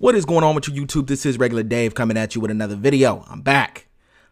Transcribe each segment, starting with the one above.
What is going on with you YouTube? This is Regular Dave coming at you with another video. I'm back.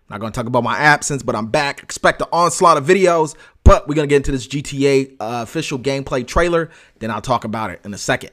Not going to talk about my absence, but I'm back. Expect an onslaught of videos, but we're going to get into this GTA uh, official gameplay trailer. Then I'll talk about it in a second.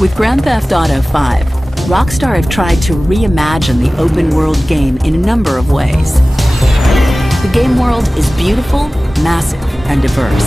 With Grand Theft Auto 5, Rockstar have tried to reimagine the open world game in a number of ways. The game world is beautiful, massive, and diverse.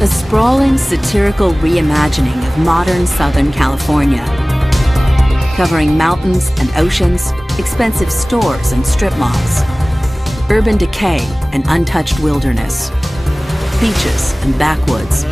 A sprawling, satirical reimagining of modern Southern California, covering mountains and oceans, expensive stores and strip malls, urban decay and untouched wilderness, beaches and backwoods,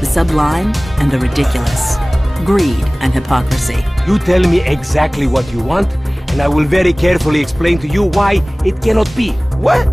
the sublime and the ridiculous, greed and hypocrisy. You tell me exactly what you want, and I will very carefully explain to you why it cannot be. What?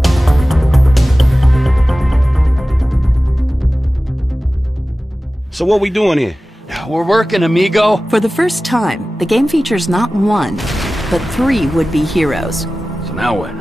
So what we doing here? We're working, amigo. For the first time, the game features not one, but three would-be heroes. So now what?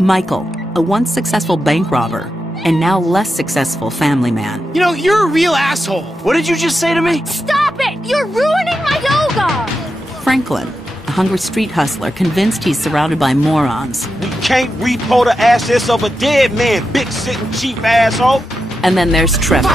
Michael, a once successful bank robber, and now less successful family man. You know, you're a real asshole. What did you just say to me? Stop it! You're ruining my yoga! Franklin, a hungry street hustler convinced he's surrounded by morons. We can't repo the assets of a dead man, big sitting cheap asshole. And then there's Trevor.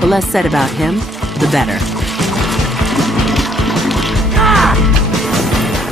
The less said about him, the better.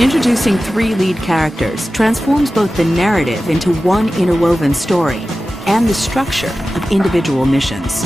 Introducing three lead characters transforms both the narrative into one interwoven story and the structure of individual missions.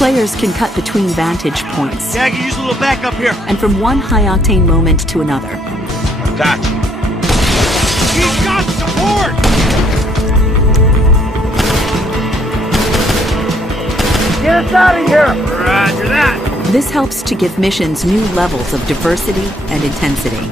Players can cut between vantage points Yeah, I can use a little backup here. and from one high octane moment to another. Gotcha. He's got support! Get us out of here! Roger that! This helps to give missions new levels of diversity and intensity.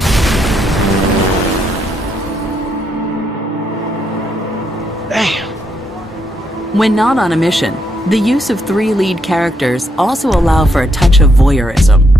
Damn. When not on a mission, the use of three lead characters also allow for a touch of voyeurism.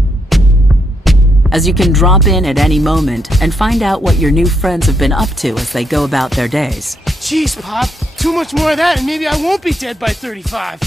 As you can drop in at any moment and find out what your new friends have been up to as they go about their days. Jeez, Pop. Too much more of that, and maybe I won't be dead by 35.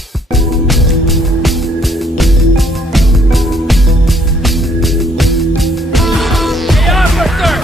Hey, officer!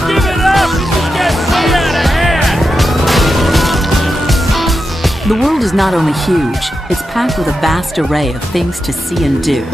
The world is not only huge, it's packed with a vast array of things to see and do.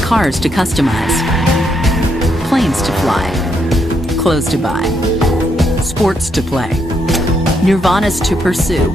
Cars to customize, planes to fly, clothes to buy, sports to play, nirvanas to pursue,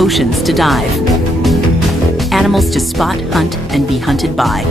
oceans to dive, animals to spot, hunt, and be hunted by,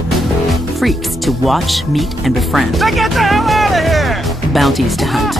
freaks to watch, meet, and befriend, Now get the hell out of here! bounties to hunt,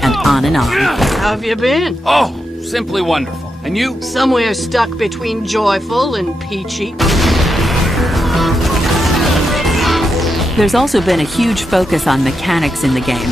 and on and on. How have you been? Oh, simply wonderful. And you? Somewhere stuck between joyful and peachy. There's also been a huge focus on mechanics in the game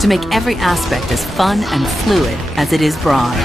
to make every aspect as fun and fluid as it is broad.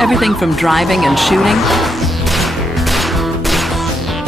Everything from driving and shooting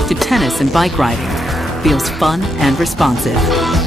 to tennis and bike riding feels fun and responsive.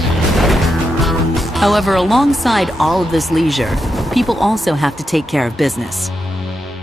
However, alongside all of this leisure, people also have to take care of business.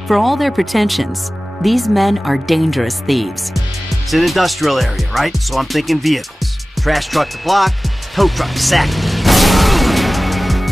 For all their pretensions, these men are dangerous thieves. It's an industrial area, right? So I'm thinking vehicles. Trash truck to block, tow truck to sack.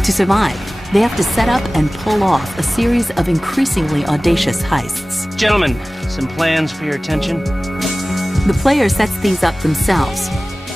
To survive, they have to set up and pull off a series of increasingly audacious heists. Gentlemen, some plans for your attention? The player sets these up themselves,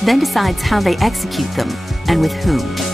then decides how they execute them and with whom.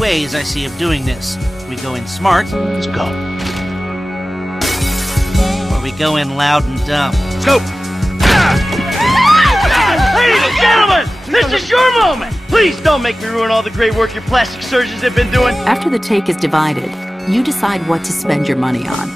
There's two ways I see of doing this. We go in smart. Let's go. Or we go in loud and dumb. Let's go. Ladies and gentlemen, this is your moment. Please don't make me ruin all the great work your plastic surgeons have been doing. After the take is divided, you decide what to spend your money on.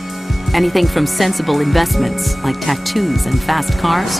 Anything from sensible investments like tattoos and fast cars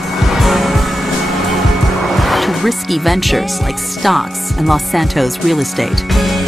to risky ventures like stocks and Los Santos real estate.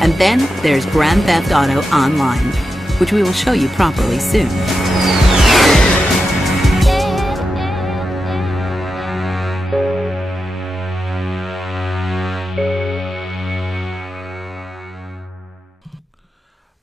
And then there's Grand Theft Auto Online, which we will show you properly soon.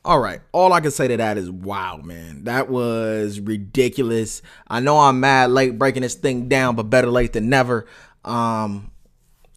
All right. All I can say to that is wow, man. That was ridiculous. I know I'm mad late breaking this thing down, but better late than never. Um,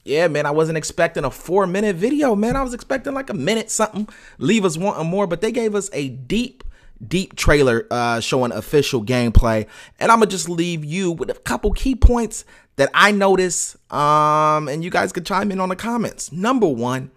yeah, man, I wasn't expecting a four minute video, man. I was expecting like a minute something. Leave us wanting more, but they gave us a deep, deep trailer uh, showing official gameplay. And I'm gonna just leave you with a couple key points that I noticed. Um, and you guys could chime in on the comments. Number one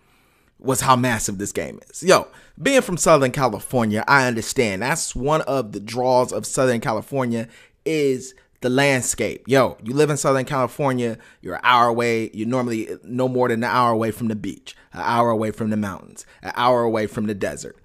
was how massive this game is. Yo, being from Southern California, I understand. That's one of the draws of Southern California is the landscape. Yo, you live in Southern California, you're an hour away, you're normally no more than an hour away from the beach, an hour away from the mountains, an hour away from the desert.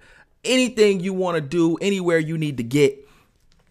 Anything you want to do, anywhere you need to get,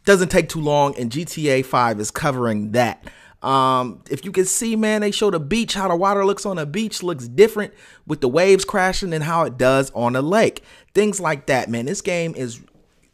doesn't take too long, and GTA 5 is covering that. Um, if you can see, man, they show the beach, how the water looks on the beach looks different with the waves crashing than how it does on a lake. Things like that, man. This game is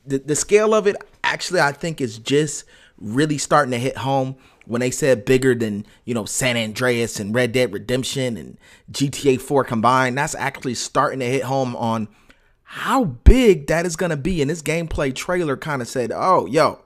the, the scale of it actually I think is just really starting to hit home when they said bigger than, you know, San Andreas and Red Dead Redemption and GTA 4 combined. That's actually starting to hit home on how big that is going to be. And this gameplay trailer kind of said, oh, yo,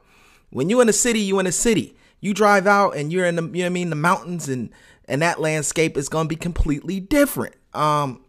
when you in a city, you in a city. You drive out and you're in the, you know what I mean, the mountains and, and that landscape is going to be completely different. Um,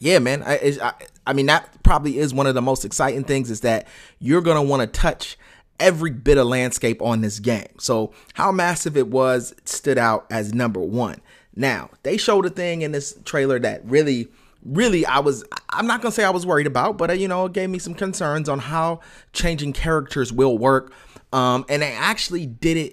yeah, man. I, I, I mean, that probably is one of the most exciting things is that you're going to want to touch every bit of landscape on this game. So how massive it was stood out as number one. Now, they showed a thing in this trailer that really, really, I was, I'm not going to say I was worried about, but, uh, you know, it gave me some concerns on how changing characters will work. Um, and they actually did it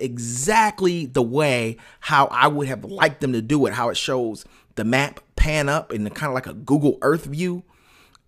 exactly the way how I would have liked them to do it, how it shows the map pan up in kind of like a Google Earth view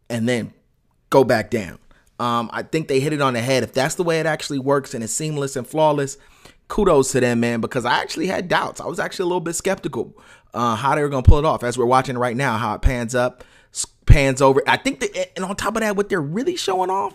and then go back down. Um, I think they hit it on the head. If that's the way it actually works and it's seamless and flawless, kudos to them, man, because I actually had doubts. I was actually a little bit skeptical uh, how they were going to pull it off as we're watching right now, how it pans up, pans over. I think and on top of that, what they're really showing off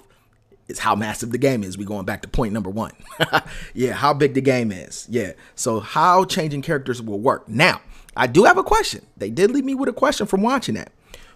is how massive the game is. We going back to point number one. yeah, how big the game is. Yeah. So how changing characters will work. Now, I do have a question. They did leave me with a question from watching that.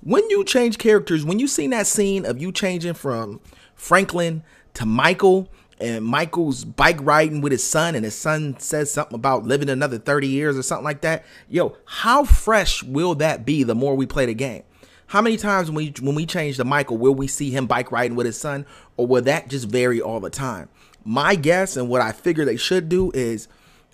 When you change characters, when you seen that scene of you changing from Franklin to Michael and Michael's bike riding with his son and his son says something about living another 30 years or something like that. Yo, how fresh will that be the more we play the game? How many times when we when we change to Michael will we see him bike riding with his son or will that just vary all the time? My guess and what I figure they should do is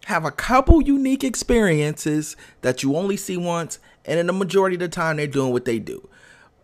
have a couple unique experiences that you only see once and in the majority of the time they're doing what they do.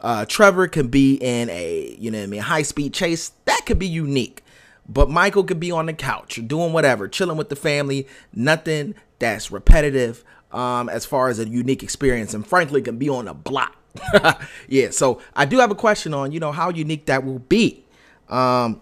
Uh, Trevor can be in a, you know I mean, high speed chase. That could be unique. But Michael could be on the couch doing whatever, chilling with the family. Nothing that's repetitive um, as far as a unique experience. And Franklin, can be on a block. yeah, so I do have a question on, you know, how unique that will be. Um,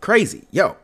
crazy. Yo,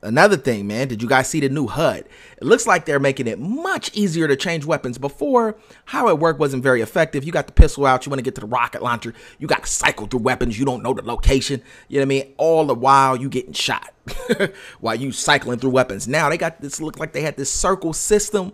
Another thing, man, did you guys see the new HUD? It looks like they're making it much easier to change weapons. Before, how it worked wasn't very effective. You got the pistol out, you want to get to the rocket launcher, you got to cycle through weapons, you don't know the location. You know what I mean? All the while you getting shot while you cycling through weapons. Now they got this look like they had this circle system.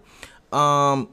Um,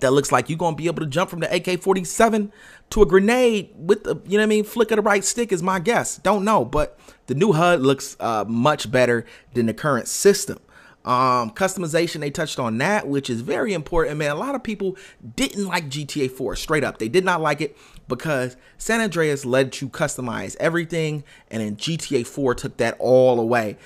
that looks like you're gonna be able to jump from the AK-47 to a grenade with the, you know what I mean, flick of the right stick is my guess. Don't know, but the new HUD looks uh, much better than the current system. Um, customization, they touched on that, which is very important, man. A lot of people didn't like GTA 4, straight up. They did not like it because San Andreas let you customize everything, and then GTA 4 took that all away,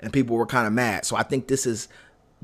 and people were kind of mad. So I think this is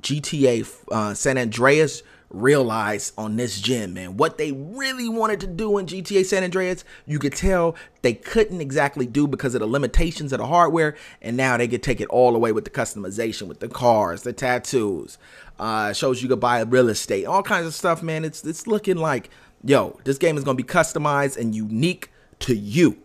GTA uh, San Andreas realize on this gen, man. What they really wanted to do in GTA San Andreas, you could tell they couldn't exactly do because of the limitations of the hardware, and now they could take it all away with the customization, with the cars, the tattoos, uh, shows you could buy real estate, all kinds of stuff, man. It's it's looking like, yo, this game is gonna be customized and unique to you.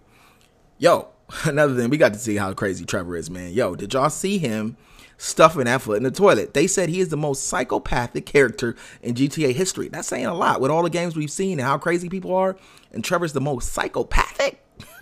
Yo, another thing, we got to see how crazy Trevor is, man. Yo, did y'all see him? Stuffing that foot in the toilet. They said he is the most psychopathic character in GTA history. That's saying a lot with all the games we've seen and how crazy people are. And Trevor's the most psychopathic.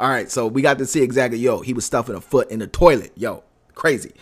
all right, so we got to see exactly, yo, he was stuffing a foot in the toilet. Yo, crazy.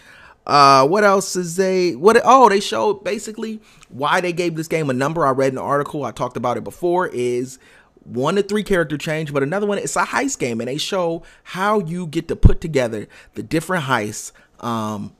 Uh, what else is they, what, oh, they showed basically why they gave this game a number. I read an article, I talked about it before, is one to three character change, but another one it's a heist game, and they show how you get to put together the different heists. Um,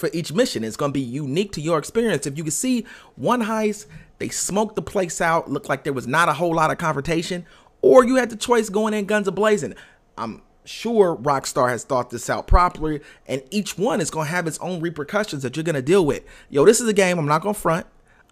for each mission. It's going to be unique to your experience. If you can see one heist, they smoked the place out, looked like there was not a whole lot of confrontation, or you had the choice going in guns a blazing. I'm sure Rockstar has thought this out properly, and each one is going to have its own repercussions that you're going to deal with. Yo, this is a game I'm not going to front.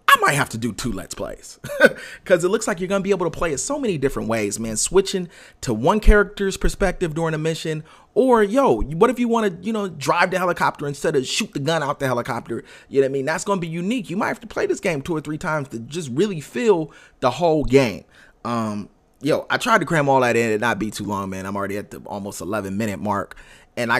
I might have to do two Let's Plays because it looks like you're going to be able to play it so many different ways, man. Switching to one character's perspective during a mission, or yo, what if you want to, you know, drive the helicopter instead of shoot the gun out the helicopter? You know what I mean? That's going to be unique. You might have to play this game two or three times to just really feel the whole game. Um, yo, I tried to cram all that in and not be too long, man. I'm already at the almost 11 minute mark, and I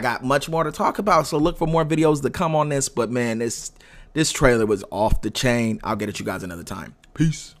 got much more to talk about. So look for more videos to come on this. But man, this this trailer was off the chain. I'll get at you guys another time. Peace.